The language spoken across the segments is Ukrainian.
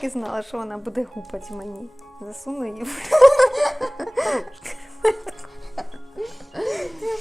так і знала, що вона буде гупати мені. Засуну її. в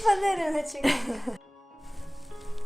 Подаруночок.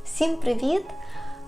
Всім привіт!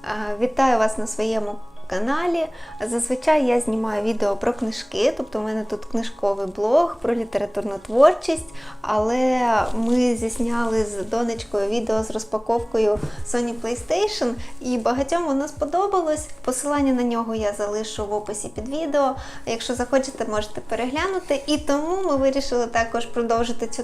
Е, Вітаю вас на своєму каналі. Зазвичай я знімаю відео про книжки, тобто у мене тут книжковий блог про літературну творчість, але ми зісняли з донечкою відео з розпаковкою Sony PlayStation і багатьом воно сподобалось. Посилання на нього я залишу в описі під відео. Якщо захочете, можете переглянути. І тому ми вирішили також продовжити цю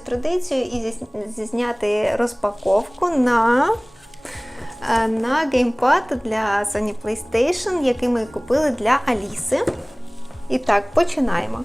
традицію і зізняти розпаковку на на геймпад для Sony PlayStation, який ми купили для Аліси. І так, починаємо.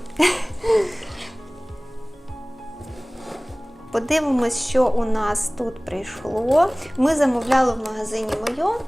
Подивимось, що у нас тут прийшло. Ми замовляли в магазині Мойо.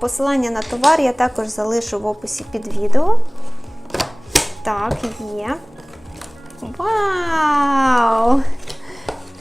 Посилання на товар я також залишу в описі під відео. Так, є. Вау!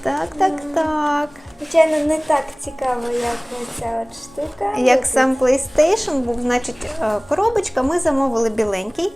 Так, так, так. Звичайно, не так цікаво, як ця от штука. Як сам PlayStation був, значить, е, коробочка, ми замовили біленький,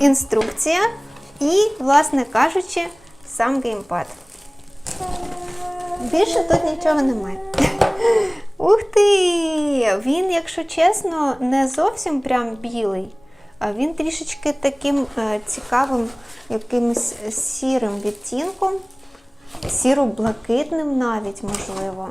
інструкція і, власне кажучи, сам геймпад. Більше тут нічого немає. Ух ти! Він, якщо чесно, не зовсім прям білий, а він трішечки таким е, цікавим якимось сірим відтінком, сіро-блакитним навіть, можливо.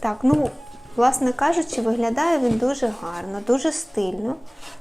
Так, ну, власне кажучи, виглядає він дуже гарно, дуже стильно.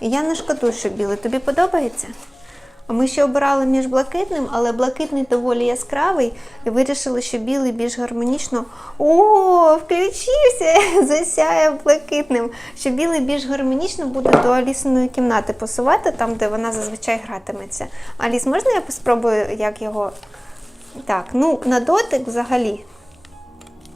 І я не шкодую, що білий. Тобі подобається? Ми ще обирали між блакитним, але блакитний доволі яскравий, і вирішили, що білий більш гармонічно. О, включився! Засяяв блакитним. Що білий більш гармонічно буде до Алісиної кімнати посувати, там, де вона зазвичай гратиметься. Аліс, можна я спробую, як його. Так, ну, на дотик взагалі.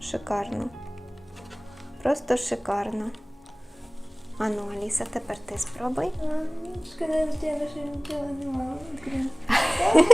Шикарно. Просто шикарно. Ану, Аліса, тепер ти спробуй. М, що я лише нічого не мала.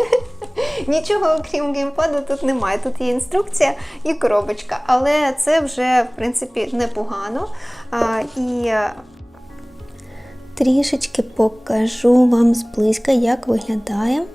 Нічого окрім геймпаду тут немає. Тут є інструкція і коробочка, але це вже, в принципі, непогано. А, і е, трішечки покажу вам зблизька, як виглядає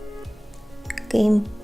геймпад.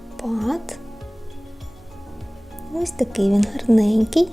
Ось такий він гарненький.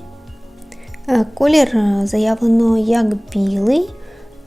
Е, Колір е, заявлено як білий,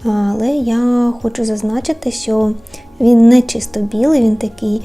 але я хочу зазначити, що він не чисто білий, він такий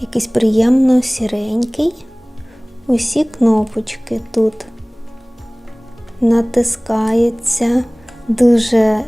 якийсь приємно сіренький. Усі кнопочки тут натискаються дуже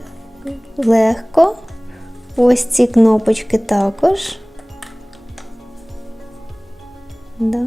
легко. Ось ці кнопочки також. Да.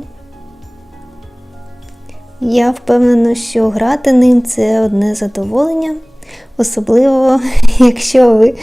Я впевнена, що грати ним це одне задоволення, особливо, якщо ви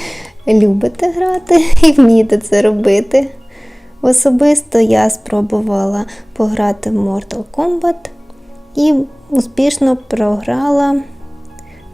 любите грати і вмієте це робити. Особисто я спробувала пограти в Mortal Kombat і успішно програла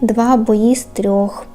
два бої з трьох.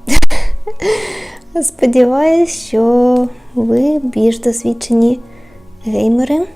Сподіваюсь, що ви більш досвідчені геймери.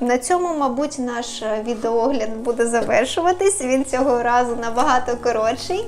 На цьому, мабуть, наш е, відеоогляд буде завершуватись. Він цього разу набагато коротший.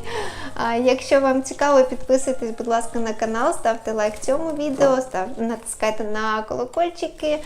А Якщо вам цікаво, підписуйтесь, будь ласка, на канал, ставте лайк цьому відео, став, натискайте на колокольчики.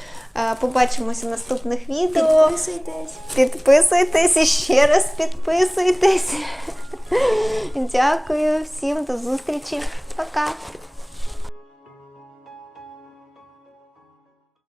Побачимося в наступних відео. Підписуйтесь. Підписуйтесь і ще раз підписуйтесь. Дякую всім, до зустрічі. Пока!